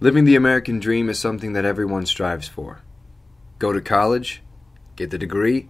Living the American dream is something that everyone strives for. Go to college, get the degree,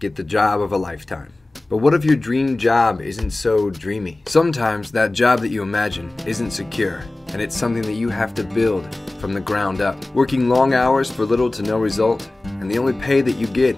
get the job of a lifetime. But what if your dream job isn't so dreamy? Sometimes that job that you imagine isn't secure, and it's something that you have to build from the ground up. Working long hours for little to no result, and the only pay that you get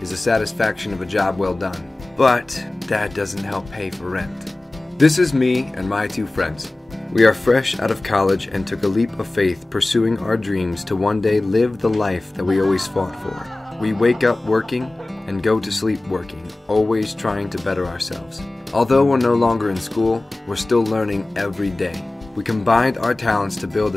is the satisfaction of a job well done. But that doesn't help pay for rent. This is me and my two friends. We are fresh out of college and took a leap of faith pursuing our dreams to one day live the life that we always fought for. We wake up working and go to sleep working, always trying to better ourselves. Although we're no longer in school, we're still learning every day. We combined our talents to build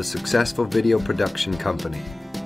a successful video production company.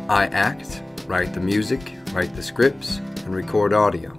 I act, write the music, write the scripts, and record audio.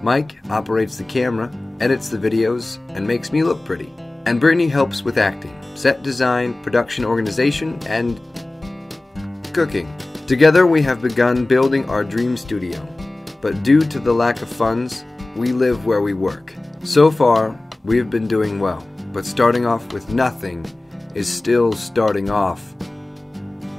Mike operates the camera, edits the videos, and makes me look pretty. And Brittany helps with acting, set design, production organization, and cooking. Together, we have begun building our dream studio. But due to the lack of funds, we live where we work. So far, we have been doing well, but starting off with nothing is still starting off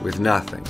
with nothing.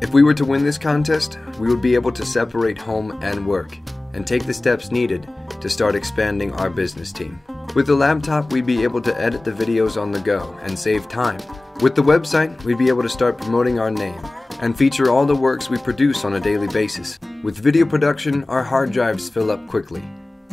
If we were to win this contest, we would be able to separate home and work and take the steps needed to start expanding our business team. With the laptop, we'd be able to edit the videos on the go and save time. With the website, we'd be able to start promoting our name and feature all the works we produce on a daily basis. With video production, our hard drives fill up quickly,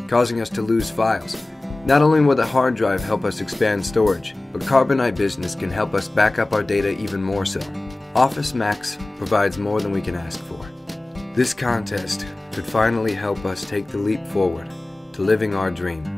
causing us to lose files. Not only will the hard drive help us expand storage, but Carbonite Business can help us back up our data even more so. Office Max provides more than we can ask for. This contest could finally help us take the leap forward to living our dream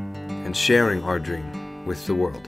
and sharing our dream with the world.